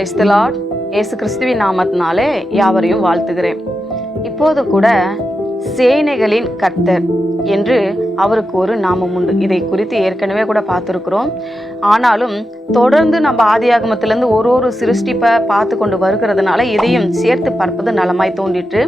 கிரைஸ்தலாட் ஏசு கிறிஸ்துவின் நாமத்தினாலே யாவரையும் வாழ்த்துகிறேன். இப்போது கூட சேனைகளின் கர்த்தர் என்று அவருக்கு ஒரு நாமம் உண்டு. இதை குறித்து ஏற்கனவே கூட பார்த்துருக்குறோம். ஆனாலும் தொடர்ந்து நம்ம ஆதியாகமத்திலேருந்து ஒரு ஒரு சிருஷ்டிப்பை பார்த்து கொண்டு வருகிறதுனால இதையும் சேர்த்து பார்ப்பது நலமாய் தோன்றிற்று.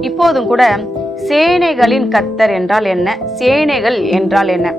இப்போதும் கூட சேனைகளின் கத்தர் என்றால் என்ன? சேனைகள் என்றால் என்ன?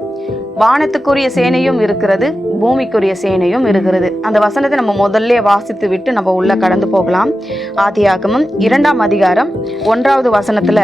வானத்துக்குரிய சேனையும் இருக்கிறது பூமிக்குரிய சேனையும் இருக்கிறது. அந்த வசனத்தை நம்ம முதல்ல வாசித்து விட்டு நம்ம உள்ள கடந்து போகலாம். ஆதியாகமும் இரண்டாம் அதிகாரம் ஒன்றாவது வசனத்துல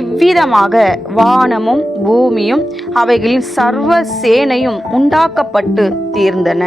இவ்விதமாக வானமும் பூமியும் அவைகளின் சர்வ சேனையும் உண்டாக்கப்பட்டு தீர்ந்தன.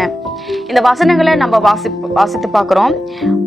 இந்த வசனங்களை நம்ம வாசி வாசித்து பார்க்குறோம்.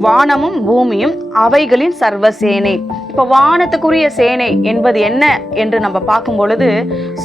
வானமும் பூமியும் அவைகளின் சர்வ சேனை. இப்போ வானத்துக்குரிய சேனை என்பது என்ன என்று நம்ம பார்க்கும் பொழுது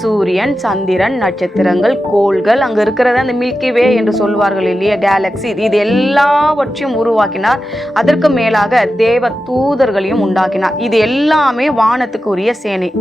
சூரியன் சந்திரன் நட்சத்திரங்கள் கோள்கள் அங்கே இருக்கிறத அந்த மில்கி வே என்று சொல்வார்கள் இல்லையா கேலக்ஸி இது இது எல்லாவற்றையும் உருவாக்கினார். அதற்கு மேலாக தேவ தூதர்களையும் உண்டாக்கினார். இது எல்லாமே வானத்துக்குரிய சேனை.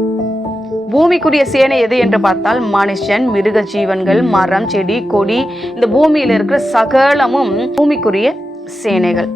பூமிக்குரிய சேனை எது என்று பார்த்தால் மனுஷன் மிருக ஜீவன்கள் மரம் செடி கொடி. இந்த பூமியில் இருக்கிற சகலமும் பூமிக்குரிய சேனைகள்.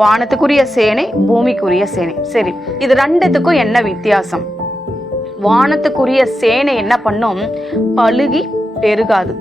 வானத்துக்குரிய சேனை பூமிக்குரிய சேனை. சரி இது ரெண்டுத்துக்கும் என்ன வித்தியாசம்? வானத்துக்குரிய சேனை என்ன பண்ணும்? பழுகி பெருகாது.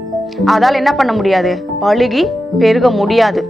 அதால் என்ன பண்ண முடியாது? பழுகி பெருக முடியாது.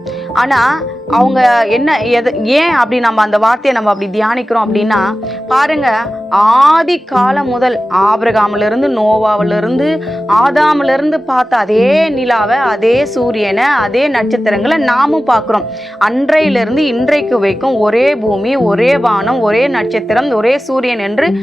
ஆனால் அவங்க என்ன எது ஏன் அப்படி நம்ம அந்த வார்த்தையை நம்ம அப்படி தியானிக்கிறோம் அப்படின்னா பாருங்க ஆதி காலம் முதல் ஆபிரகாமிலிருந்து நோவாவிலிருந்து ஆதாமிலிருந்து பார்த்த அதே நிலாவை அதே சூரியனை அதே நட்சத்திரங்களை நாமும் பார்க்குறோம். அன்றையிலிருந்து இன்றைக்கு வைக்கும் ஒரே பூமி ஒரே வானம் ஒரே நட்சத்திரம் ஒரே சூரியன் என்று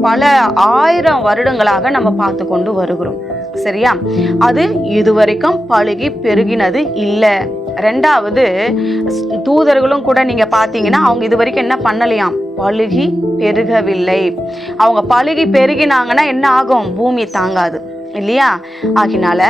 பல ஆயிரம் வருடங்களாக நம்ம பார்த்து கொண்டு வருகிறோம். சரியா? அது இதுவரைக்கும் பழுகி பெருகினது இல்லை. ரெண்டாவது தூதர்களும் கூட நீங்கள் பார்த்தீங்கன்னா அவங்க இது வரைக்கும் என்ன பண்ணலையாம்? பழுகி பெருகவில்லை. அவங்க பழுகி பெருகினாங்கன்னா என்ன ஆகும்? பூமி தாங்காது. இல்லையா? ஆகினால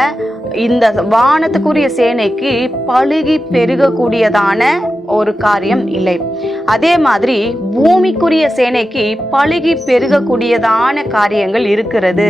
இந்த வானத்துக்குரிய சேனைக்கு பழுகி பெருகக்கூடியதான ஒரு காரியம் இல்லை. அதே மாதிரி பூமிக்குரிய சேனைக்கு பழுகி பெருகக்கூடியதான காரியங்கள் இருக்கிறது.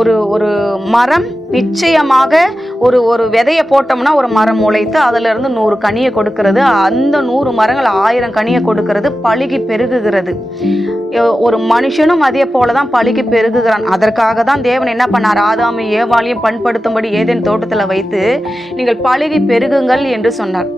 ஒரு ஒரு மரம் நிச்சயமாக ஒரு ஒரு விதையை போட்டோம்னா ஒரு மரம் முளைத்து அதிலிருந்து நூறு கனியை கொடுக்கிறது. அந்த நூறு மரங்கள் ஆயிரம் கனியை கொடுக்கிறது பழுகி பெருகுகிறது. ஒரு மனுஷனும் அதே போல தான் பழுகி பெருகுகிறான். அதற்காக தான் தேவன் என்ன பண்ணார்? ஆதாமையும் ஏவாளையும் பண்படுத்தும்படி ஏதேன் தோட்டத்தில் வைத்து நீங்கள் பழுகி பெருகுங்கள் என்று சொன்னார்.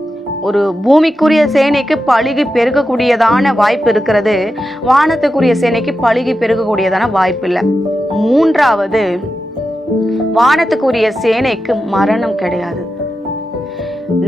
ஒரு பூமிக்குரிய சேனைக்கு பழுகி பெருகக்கூடியதான வாய்ப்பு இருக்கிறது. வானத்துக்குரிய சேனைக்கு பழுகி பெருகக்கூடியதான வாய்ப்பு இல்லை. மூன்றாவது வானத்துக்குரிய சேனைக்கு மரணம் கிடையாது.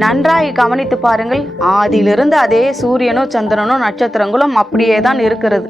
நன்றாய் கவனித்து பாருங்கள். ஆதியிலிருந்து அதே சூரியனோ சந்திரனோ நட்சத்திரங்களும் அப்படியே தான் இருக்கிறது.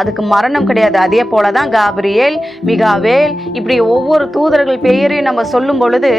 அதுக்கு மரணம் கிடையாது. அதே போல தான் காபிரியேல் மிகாவேல் இப்படி ஒவ்வொரு தூதர்கள் பெயரையும் நம்ம சொல்லும் பொழுது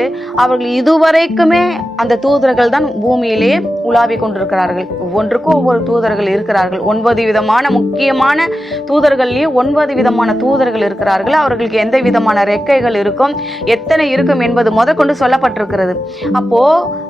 அவர்கள் இதுவரைக்குமே அந்த தூதர்கள் தான் பூமியிலேயே உலாவிக் கொண்டிருக்கிறார்கள். ஒவ்வொன்றுக்கும் ஒவ்வொரு தூதர்கள் இருக்கிறார்கள். ஒன்பது விதமான முக்கியமான தூதர்கள்லேயும் ஒன்பது விதமான தூதர்கள் இருக்கிறார்கள். அவர்களுக்கு எந்த விதமான ரெக்கைகள் இருக்கும் எத்தனை இருக்கும் என்பது முதற்கொண்டு சொல்லப்பட்டிருக்கிறது. அப்போ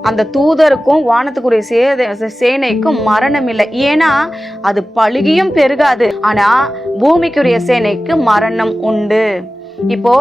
அந்த தூதருக்கும் வானத்துக்குரிய சே சேனைக்கும் மரணம் இல்லை. ஏன்னா அது பழுகியும் பெருகாது. ஆனா பூமிக்குரிய சேனைக்கு மரணம் உண்டு. இப்போ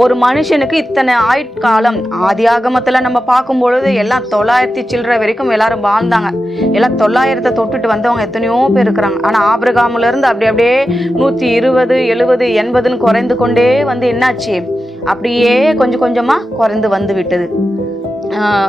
ஒரு மனுஷனுக்கு இத்தனை ஆயுட்காலம் ஆதி ஆகமத்துல நம்ம பார்க்கும் பொழுது எல்லாம் தொள்ளாயிரத்தி சில்லற வரைக்கும் எல்லாரும் வாழ்ந்தாங்க. எல்லாம் தொள்ளாயிரத்தை தொட்டுட்டு வந்தவங்க எத்தனையோ பேர் இருக்கிறாங்க. ஆனா ஆபிரகாமுல இருந்து அப்படி அப்படியே நூத்தி இருபது எழுபது எண்பதுன்னு குறைந்து கொண்டே வந்து என்னாச்சு? அப்படியே கொஞ்சம் கொஞ்சமா குறைந்து வந்து விட்டது.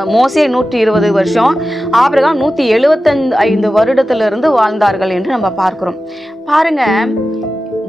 மோசே நூற்றி இருபது வருஷம். ஆபிரகாம் நூற்றி எழுபத்தஞ்சு ஐந்து வருடத்திலிருந்து வாழ்ந்தார்கள் என்று நம்ம பார்க்குறோம். பாருங்க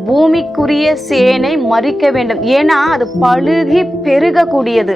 பூமிக்குரிய சேனை மறிக்க வேண்டும். ஏன்னா அது பழுகி பெருகக்கூடியது.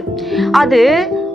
அது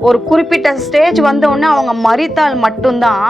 ஒரு குறிப்பிட்ட ஸ்டேஜ் வந்த உடனே அவங்க மறித்தால் மட்டும்தான்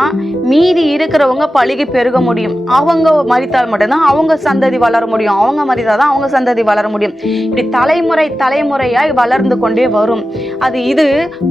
மீதி இருக்கிறவங்க பழுகி பெருக முடியும். அவங்க மறித்தால் மட்டும்தான் அவங்க சந்ததி வளர முடியும். அவங்க மறித்தால் தான் அவங்க சந்ததி வளர முடியும். இப்படி தலைமுறை தலைமுறையாய் வளர்ந்து கொண்டே வரும். அது இது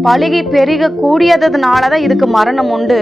பழுகி பெருக கூடியதுனால தான் இதுக்கு மரணம் உண்டு.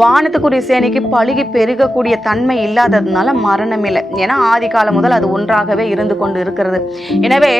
வானத்துக்குரிய சேனைக்கு பழுகி பெருகக்கூடிய தன்மை இல்லாததுனால மரணம் இல்லை. ஏன்னா ஆதி காலம் முதல் அது ஒன்றாகவே இருந்து கொண்டு இருக்கிறது. எனவே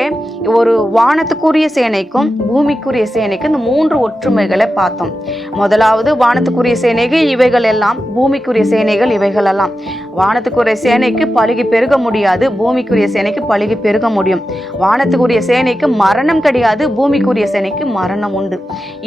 ஒரு வானத்துக்குரிய சேனைக்கும் பூமிக்குரிய சேனைக்கும் இந்த மூணு மூன்று ஒற்றுமைகளை பார்த்தோம். முதலாவது வானத்துக்குரிய சேனைக்கு இவைகள் எல்லாம் பூமிக்குரிய சேனைகள் இவைகள் எல்லாம். வானத்துக்குரிய சேனைக்கு பழுகி பெருக முடியாது பூமிக்குரிய சேனைக்கு பழுகி பெருக முடியும். வானத்துக்குரிய சேனைக்கு மரணம் கிடையாது பூமிக்குரிய சேனைக்கு மரணம் உண்டு.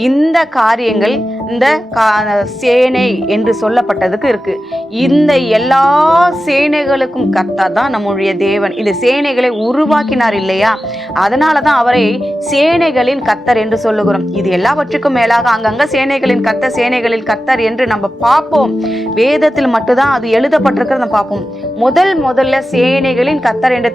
இந்த காரியங்கள் இந்த கா- சேனை என்று சொல்லப்பட்டதுக்கு இருக்கு. இந்த எல்லா சேனைகளுக்கும் கத்தா தான் நம்முடைய தேவன். இந்த சேனைகளை உருவாக்கினார் இல்லையா? அதனால தான் அவரை சேனைகளின் கத்தர் என்று சொல்லுகிறோம். இது எல்லாவற்றுக்கும் மேலாக அங்கங்க சேனைகளின் கத்த சேனைகளின் கத்தர் என்று நம்ம பார்ப்போம். வேதத்தில் மட்டும்தான் அது எழுதப்பட்டிருக்கிறத பார்ப்போம். முதல் முதல்ல சேனைகளின் கத்தர் என்று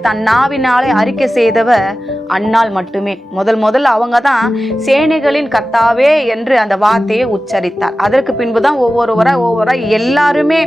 தன் நாவினாலே அறிக்கை செய்தவர் அன்னால் மட்டுமே. முதல் முதல்ல அவங்க தான் சேனைகளின் கத்தாவே என்று அந்த வார்த்தையை உச்சரித்தார். அதற்கு பின்புதான் ஒவ்வொருவராக ஒவ்வொருவரா எல்லாருமே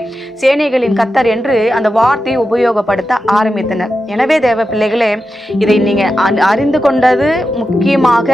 சேனைகளின் கத்தர் என்று அந்த வார்த்தையை உபயோகப்படுத்த ஆரம்பித்தனர். எனவே தேவ பிள்ளைகளே இதை நீங்க அறிந்து கொண்டது முக்கியமாக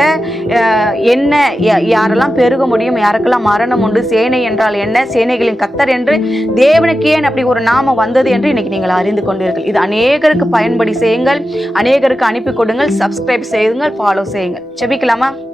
என்ன யா- யாரெல்லாம் பெருக முடியும் யாருக்கெல்லாம் மரணம் உண்டு சேனை என்றால் என்ன சேனைகளின் கத்தர் என்று தேவனுக்கு ஏன் அப்படி ஒரு நாமம் வந்தது என்று இன்னைக்கு நீங்கள் அறிந்து கொண்டீர்கள். இது அநேகருக்கு பயன்படி செய்யுங்கள் அநேகருக்கு அனுப்பி கொடுங்கள் சப்ஸ்கிரைப் செய்யுங்கள் ஃபாலோ செய்யுங்கள். செபிக்கலாமா?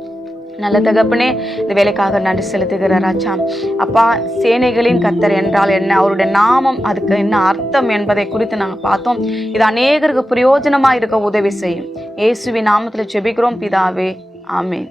நல்ல தகப்பனே இந்த வேலைக்காக நன்றி செலுத்துகிறார் ராஜா. அப்பா சேனைகளின் கத்தர் என்றால் என்ன? அவருடைய நாமம் அதுக்கு என்ன அர்த்தம் என்பதை குறித்து நாங்கள் பார்த்தோம். இது அநேகருக்கு பிரயோஜனமாக இருக்க உதவி செய்யும். இயேசுவின் நாமத்தில் ஜெபிக்கிறோம் பிதாவே. ஆமேன்.